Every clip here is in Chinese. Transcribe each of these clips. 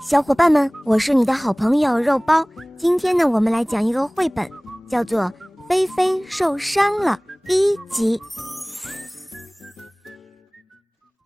小伙伴们，我是你的好朋友肉包。今天呢，我们来讲一个绘本，叫做《菲菲受伤了》第一集。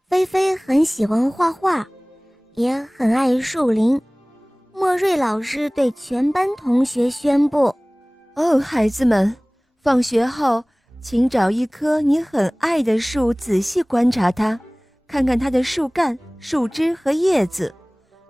菲菲很喜欢画画，也很爱树林。莫瑞老师对全班同学宣布：“哦，孩子们，放学后请找一棵你很爱的树，仔细观察它，看看它的树干、树枝和叶子。”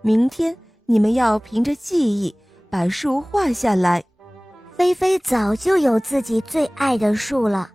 明天你们要凭着记忆把树画下来。菲菲早就有自己最爱的树了，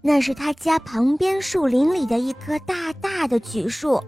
那是他家旁边树林里的一棵大大的榉树。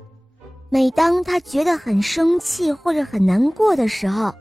每当他觉得很生气或者很难过的时候，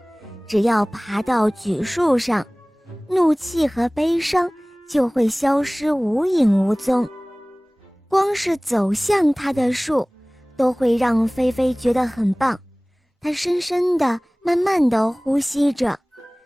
只要爬到榉树上，怒气和悲伤就会消失无影无踪。光是走向他的树，都会让菲菲觉得很棒。他深深地、慢慢地呼吸着，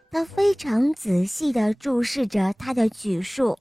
他非常仔细地注视着他的榉树。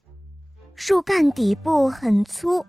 树干底部很粗，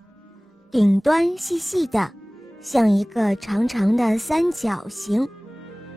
顶端细细的，像一个长长的三角形。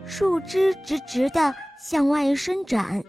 树枝直直地向外伸展，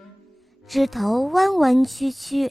枝头弯弯曲曲。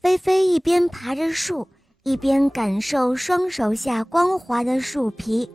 菲菲一边爬着树，一边感受双手下光滑的树皮。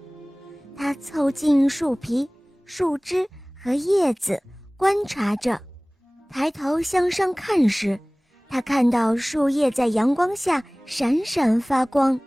他凑近树皮。树枝和叶子观察着，抬头向上看时，他看到树叶在阳光下闪闪发光。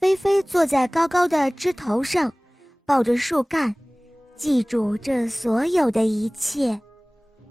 菲菲坐在高高的枝头上，抱着树干，记住这所有的一切。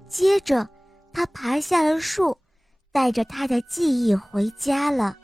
接着，他爬下了树，带着他的记忆回家了。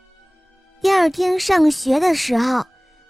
第二天上学的时候，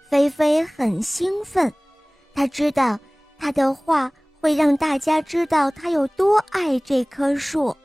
菲菲很兴奋，他知道。他的话会让大家知道他有多爱这棵树，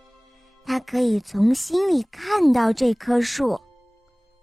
他可以从心里看到这棵树。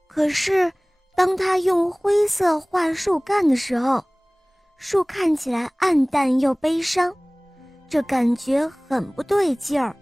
可是，当他用灰色画树干的时候，树看起来暗淡又悲伤，这感觉很不对劲儿。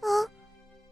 啊，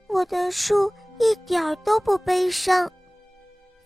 我的树一点都不悲伤，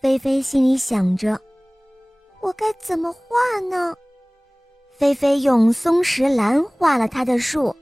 菲菲心里想着，我该怎么画呢？菲菲用松石蓝画了她的树，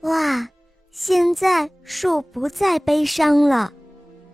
哇！现在树不再悲伤了，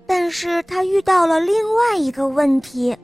但是她遇到了另外一个问题：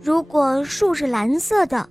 如果树是蓝色的，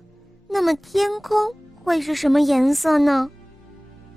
那么天空会是什么颜色呢？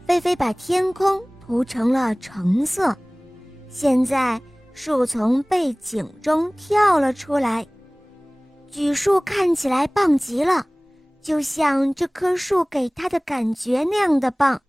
菲菲把天空涂成了橙色。现在树从背景中跳了出来，榉树看起来棒极了。就像这棵树给他的感觉那样的棒，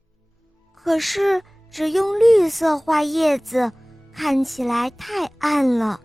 可是只用绿色画叶子，看起来太暗了。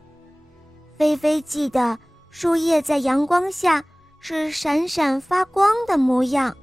菲菲记得树叶在阳光下是闪闪发光的模样，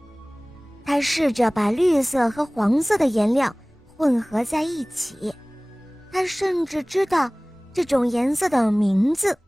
他试着把绿色和黄色的颜料混合在一起，他甚至知道这种颜色的名字，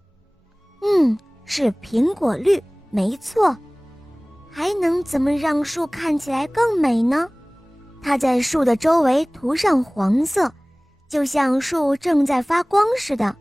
嗯，是苹果绿，没错。还能怎么让树看起来更美呢？他在树的周围涂上黄色，就像树正在发光似的。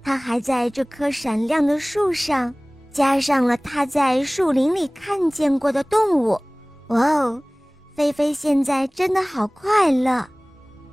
他还在这棵闪亮的树上加上了他在树林里看见过的动物。哇哦，菲菲现在真的好快乐。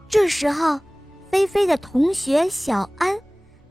这时候，菲菲的同学小安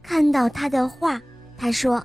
看到他的画，他说：“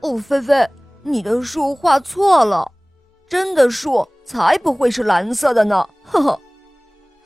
哦，菲菲，你的树画错了。”真的树才不会是蓝色的呢！呵呵。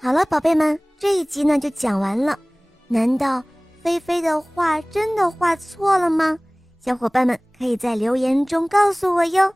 好了，宝贝们，这一集呢就讲完了。难道菲菲的画真的画错了吗？小伙伴们可以在留言中告诉我哟，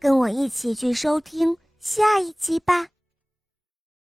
跟我一起去收听下一集吧。